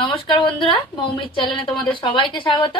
নমস্কার বন্ধুরা, মৌমির চ্যানেলে তোমাদের সবাইকে স্বাগত।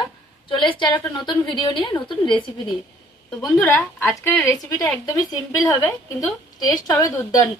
চলে এসছি আর একটা নতুন ভিডিও নিয়ে, নতুন রেসিপি নিয়ে। তো বন্ধুরা, আজকের রেসিপিটা একদমই সিম্পল হবে, কিন্তু টেস্ট হবে দুর্দান্ত।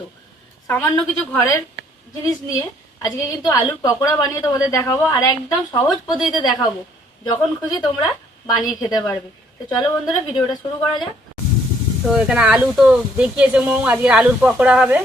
সামান্য কিছু ঘরের জিনিস নিয়ে, আজকে কিন্তু আলুর পকোড়া বানিয়ে তোমাদের দেখাবো, আর একদম সহজ পদ্ধতিতে দেখাবো। যখন খুশি তোমরা বানিয়ে খেতে পারবে। তো চলো বন্ধুরা ভিডিওটা শুরু করা যাক। তো এখানে আলু তো দেখিয়েছে মৌ, আজকে আলুর পকোড়া হবে।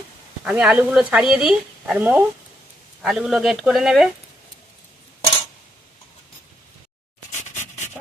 আমি আলুগুলো ছাড়িয়ে দিই, আর মৌ আলুগুলো গেট করে নেবে।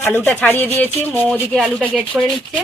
আলুটা ছাড়িয়ে দিয়েছি। মৌ ওদিকে আলুটা গেট করে নিচ্ছে।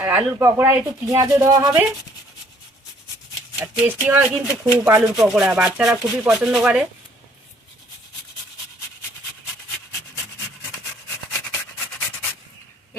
আর আলুর পকোড়া একটু পেঁয়াজও দেওয়া হবে। আর টেস্টি হয় কিন্তু খুব আলুর পকোড়া। বাচ্চারা খুবই পছন্দ করে।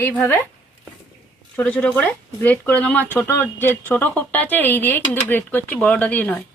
এইভাবে ছোট ছোট করে গ্রেট করে নেব। আর ছোট যে ছোটো খোপটা আছে, এই দিয়ে কিন্তু গ্রেট করছি। বড়টা দিয়ে নয়।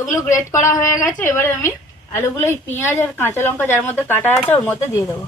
আলুগুলো গ্রেট করা হয়ে গেছে, এবারে আমি আলুগুলো এই পেঁয়াজ আর কাঁচা লঙ্কা যার মধ্যে কাটা আছে ওর মধ্যে দিয়ে দেবো।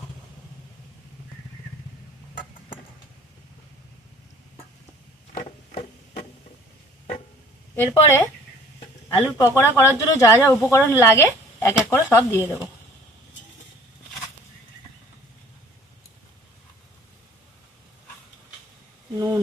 এরপরে আলুর পকোড়া করার জন্য যা যা উপকরণ লাগে, এক এক করে সব দিয়ে দেবো। নুন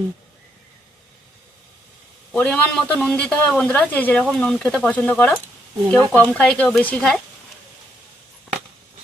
পরিমাণ মতো নুন দিতে হবে বন্ধুরা যে যেরকম নুন খেতে পছন্দ করো। কেউ কম খায় কেউ বেশি খায়।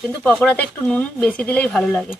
কিন্তু পকোড়াতে একটু নুন বেশি দিলেই ভালো লাগে।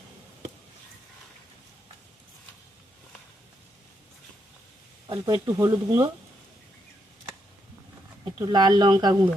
অল্প একটু হলুদ গুঁড়ো একটু লাল লঙ্কা গুঁড়ো।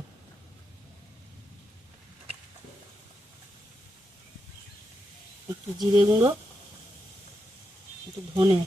একটু জিরে গুঁড়ো একটু ধনে।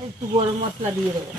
আর একটু গরম মশলা দিয়ে দেবো।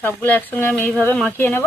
সবগুলো একসঙ্গে আমি এইভাবে মাখিয়ে নেব।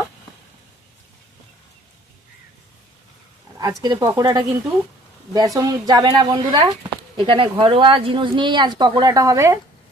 আজকের পকোড়াটা কিন্তু বেসন যাবে না বন্ধুরা। এখানে ঘরোয়া জিনিস নিয়েই আজ পকোড়াটা হবে।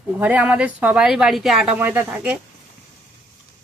ঘরে আমাদের সবাই বাড়িতে আটা ময়দা থাকে।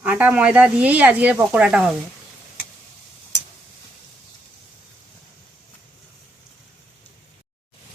আটা ময়দা দিয়েই আজকের পকোড়াটা হবে।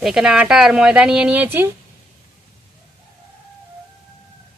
এখানে আটা আর ময়দা নিয়ে নিয়েছি।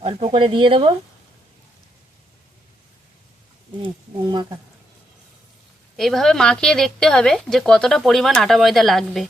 অল্প করে দিয়ে দেবো। মাখা এইভাবে মাখিয়ে দেখতে হবে যে কতটা পরিমাণ আটা ময়দা লাগবে।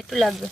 একটু লাগবে।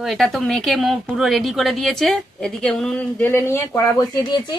তো এটা তো মেখে মো পুরো রেডি করে দিয়েছে। এদিকে উনুন ঢেলে নিয়ে কড়া বসিয়ে দিয়েছি।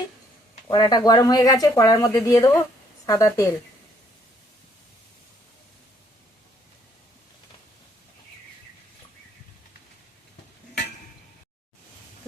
কড়াটা গরম হয়ে গেছে, কড়ার মধ্যে দিয়ে দেবো সাদা তেল।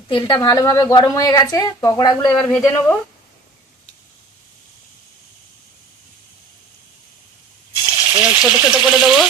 তেলটা ভালোভাবে গরম হয়ে গেছে, পকোড়াগুলো এবার ভেজে নেব। এবার ছোট ছোট করে দেবো।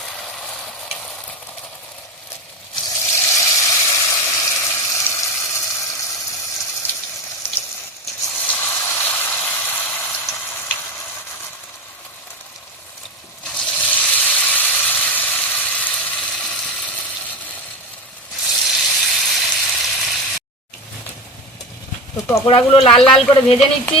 তো পকোড়াগুলো লাল লাল করে ভেজে নিচ্ছি।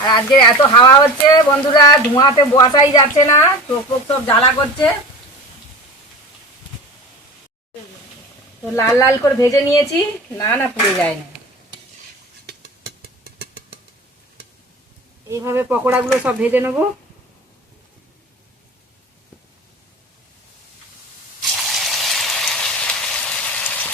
আর আজকে এত হাওয়া হচ্ছে বন্ধুরা, ধোঁয়াতে বসাই যাচ্ছে না, চোখ ফোক সব জ্বালা করছে। তো লাল লাল করে ভেজে নিয়েছি, না না, পুড়ে যায় না। এইভাবে পকোড়াগুলো সব ভেজে নেব।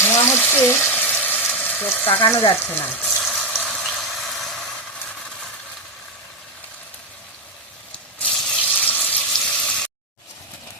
ধোঁয়া হচ্ছে চোখ তাকানো যাচ্ছে না।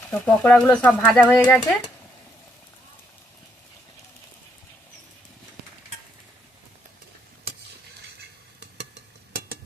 তো পকোড়াগুলো সব ভাজা হয়ে গেছে।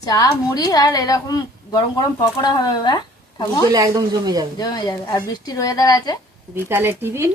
চা মুড়ি আর এরকম গরম গরম পকোড়া হবে একদম জমে যাবে। জমে যাবে। আর বৃষ্টির ওয়েদার আছে। বিকালে টিফিন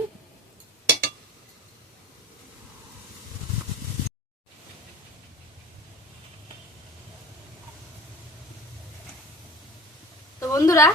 বন্ধুরা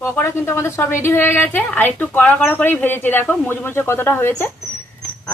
পকোড়া কিন্তু আমাদের সব রেডি হয়ে গেছে। আর একটু কড়া কড়া করেই ভেজেছি দেখো মুচমুচে কতটা হয়েছে।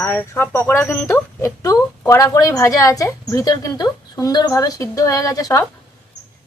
আর সব পকোড়া কিন্তু একটু কড়া করেই ভাজা আছে। ভিতর কিন্তু সুন্দরভাবে সিদ্ধ হয়ে গেছে সব।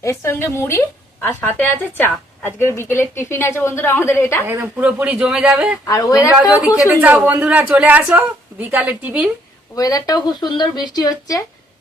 এর সঙ্গে মুড়ি আর সাথে আছে চা। আজকের বিকেলের টিফিন আছে বন্ধুরা আমাদের এটা। একদম পুরোপুরি জমে যাবে। আর ওয়েদারটাও যদি খেতে চাও বন্ধুরা চলে আসো বিকালে টিফিন। ওয়েদারটাও খুব সুন্দর বৃষ্টি হচ্ছে।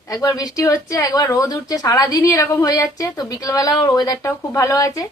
একবার বৃষ্টি হচ্ছে একবার রোদ উঠছে সারাদিনই এরকম হয়ে যাচ্ছে। তো বিকেলবেলাও ওয়েদারটাও খুব ভালো আছে।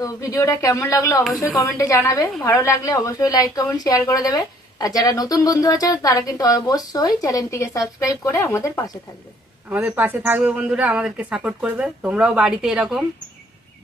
তো ভিডিওটা কেমন লাগল অবশ্যই কমেন্টে জানাবে। ভালো লাগলে অবশ্যই লাইক কমেন্ট শেয়ার করে দেবে। আর যারা নতুন বন্ধু আছে তারা কিন্তু অবশ্যই চ্যানেলটিকে সাবস্ক্রাইব করে আমাদের পাশে থাকবে। আমাদের পাশে থাকবে বন্ধুরা আমাদেরকে সাপোর্ট করবে। তোমরাও বাড়িতে এরকম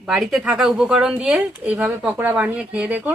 বাড়িতে থাকা উপকরণ দিয়ে এইভাবে পকোড়া বানিয়ে খেয়ে দেখো।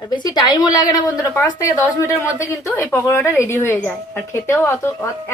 আর বেশি টাইমও লাগে না বন্ধুরা পাঁচ থেকে দশ মিনিটের মধ্যে কিন্তু এই পকোড়াটা রেডি হয়ে যায়। আর খেতেও অত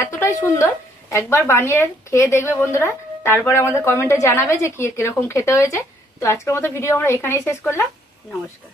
এতটাই সুন্দর। একবার বানিয়ে খেয়ে দেখবে বন্ধুরা। তারপরে আমাদের কমেন্টে জানাবে যে কি কীরকম খেতে হয়েছে। তো আজকের মতো ভিডিও আমরা এখানেই শেষ করলাম। নমস্কার।